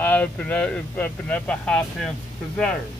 I opened up, opened up a high fence preserve.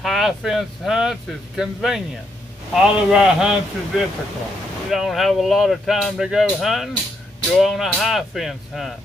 High fence hunts is convenient. All of our hunts are difficult. You don't have a lot of time to go hunting, go on a high fence hunt.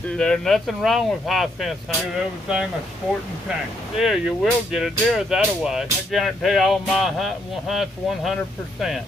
There's nothing wrong with high fence hunting. Everything a sporting tank. Deer, you will get a deer that way. I guarantee all my hunt, hunts 100%.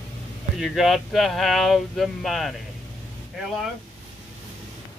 You got to have the money. Hello?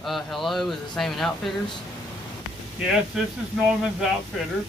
Uh, hello, is it Salmon Outfitters? Yes, this is Norman's Outfitters.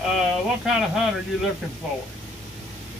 Uh, what kind of hunt are you looking for?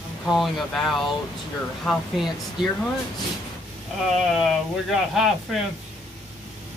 I'm calling about your high fence deer hunts. Uh, we got high fence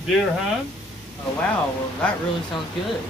deer hunt, Oh wow, well that really sounds good.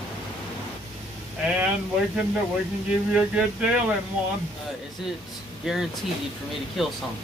and we can we can give you a good deal in one. Uh, is it guaranteed for me to kill something?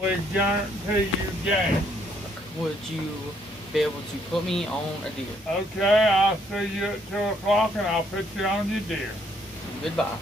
We guarantee you game. Would you be able to put me on a deer? Okay, I'll see you at two o'clock, and I'll put you on your deer. Goodbye.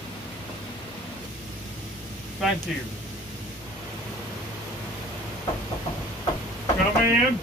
Thank you. Come in.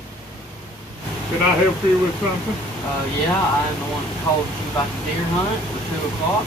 Can I help you with something? Uh, yeah, I'm the one who called you about the deer hunt for 2 o'clock.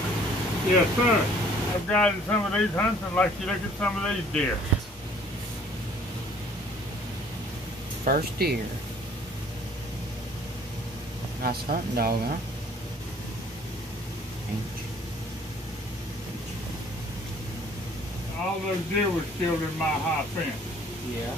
Yes, sir. I've got some of these hunts and like you look at some of these deer. First deer. Nice hunting dog, huh? All those deer was killed in my high fence. Yeah.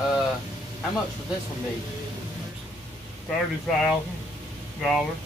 Uh, how much would this one be? Thirty thousand dollars.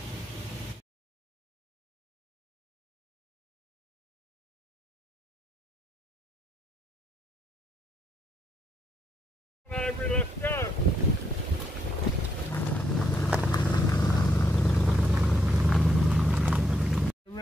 Avery, let's go.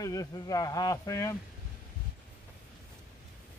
This is our high fence.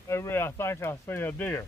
Avery, I think I see a deer.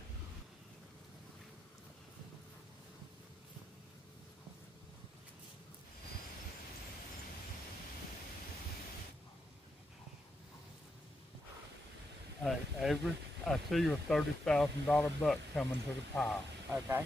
Hey, Avery, I see you a thirty thousand dollar buck coming to the pile. Okay.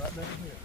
Right down here.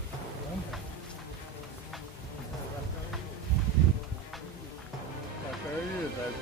Right there he is, Avery.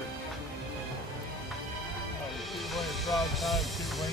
Shoot when it's broadside, shoot when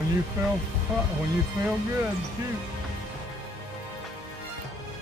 When you feel, when you feel good, shoot.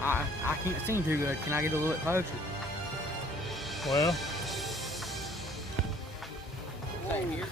I I can't see too good. Can I get a little bit closer? Well, Same here.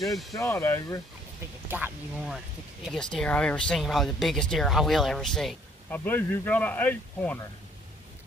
good shot, Avery. I think it got me one. The biggest deer I've ever seen. Probably the biggest deer I will ever see. I believe you've got an eight pointer.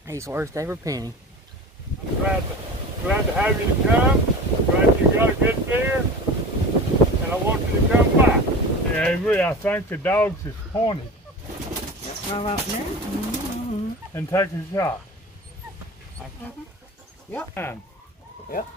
He's worth every penny. I'm glad to, glad to have you to come. Glad you got a good deer. And I want you to come back. Yeah, Avery, I think the dog's is pointed. That's not about now. And take a shot. Mm-hmm. Yep. Time. Yep.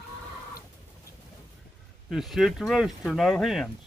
Just shoot the rooster, no hens.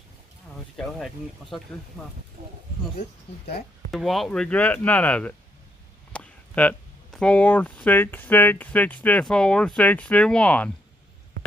I'll just go ahead and get my sucker. My, my good. Okay. You won't regret none of it. At 466 64 61.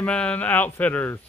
Outfitters.